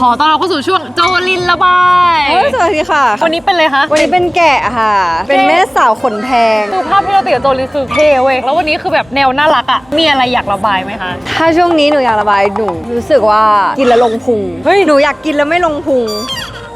ขอต้อนรับเข้าสู่ช่วงโจลินระบายเอ้ยสวัสดีค่ะ วันนี้เป็นเลยคะวันนี้เป็นแกะค่ะ เป็นแม่สาวขนแพงคือภาพที่เราติดกับโจลินคือเท่เว้ยแล้ววันนี้คือแบบแนวน่ารักอะมีอะไรอยากระบายไหมคะถ้าช่วงนี้หนูอยากระบายหนูรู้สึกว่ากินแล้วลงพุงเฮ้ยหนูอยากกินแล้วไม่ลงพุง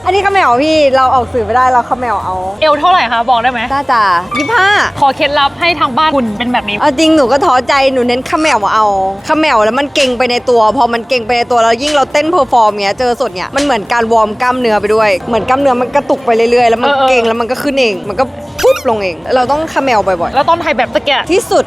อันนี้ข้าวแมวพี่เราออกสื่อไม่ได้เราข้าวแมวเอาเอวเท่าไหร่คะบอกได้ไหมน่าจะยี่ห้าขอเคล็ดลับให้ทางบ้านคุณเป็นแบบนี้ เอาจริงหนูก็ท้อใจหนูเน้นข้าวแมวเอาข้าวแมวแล้วมันเก่งไปในตัว พอมันเก่งไปในตัวแล้วยิ่งเราเต้นเพอร์ฟอร์มเงี้ยเจอสดเนี้ยมันเหมือนการวอร์มกล้ามเนื้อไปด้วย เหมือนกล้ามเนื้อมันกระตุกไปเรื่อยๆแล้วมันเออเออ เก่งแล้วมันก็ขึ้นเอง มันก็ปุ๊บลงเอง เราต้องข้าวแมวบ่อยแล้วตอนถ่ายแบบตะแกะๆที่สุด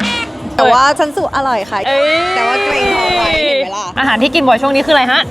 แต่ว่าฉันสุอร่อยค่ะ เอ้ยแต่ว่าเกรงท้องไว้เห็นไหมล่ะ อาหารที่กินบ่อยช่วงนี้คืออะไรฮะ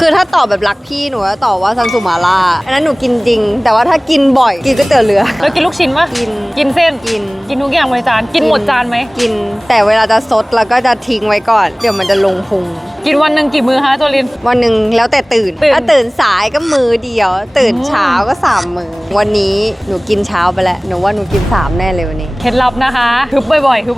คือถ้าตอบแบบรักพี่หนูจะตอบว่าซันสุมาล่าอันนั้นหนูกินจริง แต่ว่าถ้ากินบ่อยกินก๋วยเตี๋ยวเรือ แล้วกินลูกชิ้นปะกิน กินเส้น กิน กินทุกอย่างในจาน กินหมดจานไหม กิน แต่เวลาจะซดเราก็จะทิ้งไว้ก่อน เดี๋ยวมันจะลงพุง กินวันหนึ่งกี่มื้อคะโจลิน วันหนึ่งแล้วแต่ตื่นตื่น ถ้าตื่นสายก็มือเดียว ตื่นอืมเช้าก็สามมือ วันนี้หนูกินเช้าไปแล้ว หนูว่าหนูกินสามแน่เลยวันนี้เคล็ดลับนะคะฮึบบ่อยๆฮึบ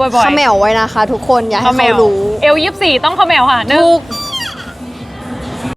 บ่อยๆข้าวแมวไว้นะคะ ทุกคนอย่าให้ข้าวแมเขาวรู้ เอลยี่สี่ต้องข้าวแมวค่ะหนึ่ง ถูก